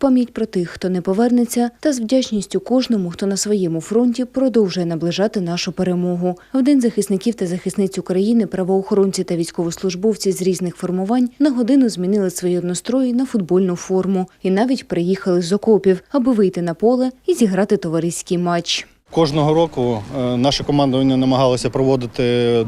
пам'ять про тих, хто не повернеться, та з вдячністю кожному, хто на своєму фронті продовжує наближати нашу перемогу. В день захисників та захисниць України правоохоронці та військовослужбовці з різних формувань на годину змінили свої однострої на футбольну форму і навіть приїхали з окопів, аби вийти на поле і зіграти товариський матч. Кожного року е, наше командування намагалося проводити е,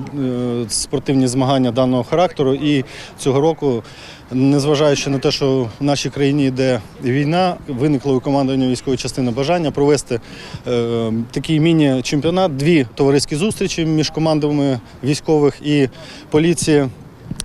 спортивні змагання даного характеру. І цього року, незважаючи на те, що в нашій країні йде війна, виникло у командування військової частини бажання провести е, такий міні-чемпіонат, дві товариські зустрічі між командами військових і поліції.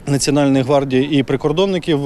Національної гвардії і прикордонників,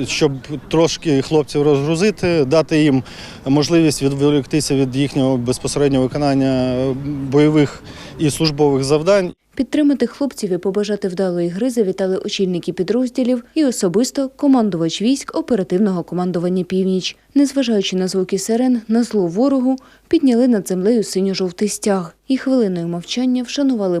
щоб трошки хлопців розгрузити, дати їм можливість відволіктися від їхнього безпосереднього виконання бойових і службових завдань. Підтримати хлопців і побажати вдалої гри завітали очільники підрозділів і особисто командувач військ оперативного командування Північ. Незважаючи на звуки сирен, на зло ворогу підняли над землею синьо-жовтий стяг і хвилиною мовчання вшанували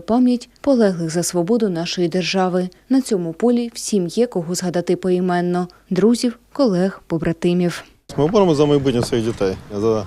пам'ять полеглих за свободу нашої держави. На цьому полі всім є кого згадати поіменно друзів, колег, побратимів. Ми боремося за майбутнє своїх дітей, за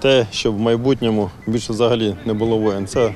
те, щоб в майбутньому більше взагалі не було воєн. Це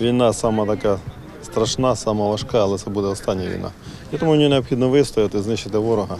війна сама така страшна, сама важка, але це буде остання війна. І тому мені необхідно вистояти, знищити ворога.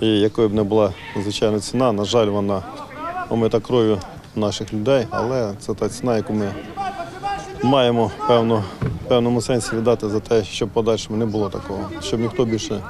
І якою б не була звичайно ціна, на жаль, вона омита кров'ю наших людей, але це та ціна, яку ми маємо певно, в певному сенсі віддати за те, щоб подальшому не було такого, щоб ніхто більше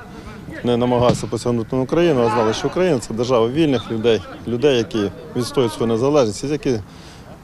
не намагався посягнути на Україну, а знали, що Україна це держава вільних людей, людей, які відстоюють свою незалежність, які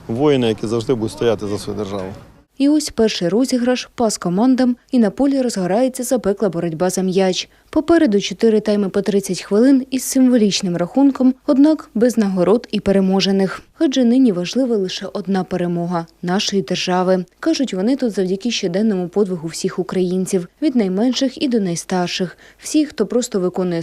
воїни, які завжди будуть стояти за свою державу. І ось перший розіграш пас командам, і на полі розгорається запекла боротьба за м'яч. Попереду чотири тайми по 30 хвилин із символічним рахунком, однак без нагород і переможених. Адже нині важлива лише одна перемога нашої держави. Кажуть, вони тут завдяки щоденному подвигу всіх українців, від найменших і до найстарших, всіх, хто просто виконує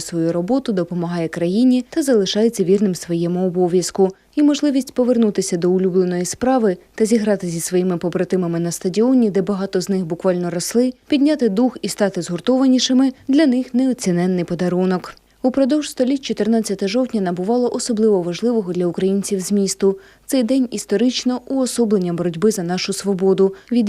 свою роботу, допомагає країні та залишається вірним своєму обов'язку. І можливість повернутися до улюбленої справи та зіграти зі своїми побратимами на стадіоні, де багато з них буквально росли, підняти дух і стати згуртованішими для них неоціненний подарунок. Упродовж століть 14 жовтня набувало особливо важливого для українців змісту. Цей день історично уособлення боротьби за нашу свободу. Від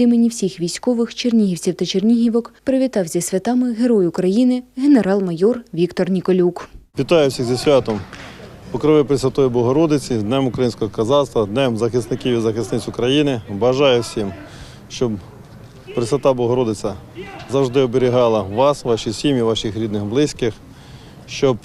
імені всіх військових чернігівців та чернігівок привітав зі святами Герой України генерал-майор Віктор Ніколюк. Вітаю всіх зі святом Покрови Пресвятої Богородиці, Днем українського казацтва, Днем захисників і захисниць України. Бажаю всім, щоб Пресвята Богородиця завжди оберігала вас, ваші сім'ї, ваших рідних, близьких, щоб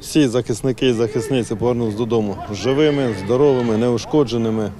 всі захисники і захисниці повернулися додому живими, здоровими, неушкодженими.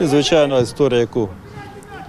І, звичайно, історія, яку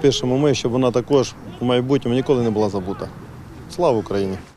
пишемо ми, щоб вона також у майбутньому ніколи не була забута. Слава Україні!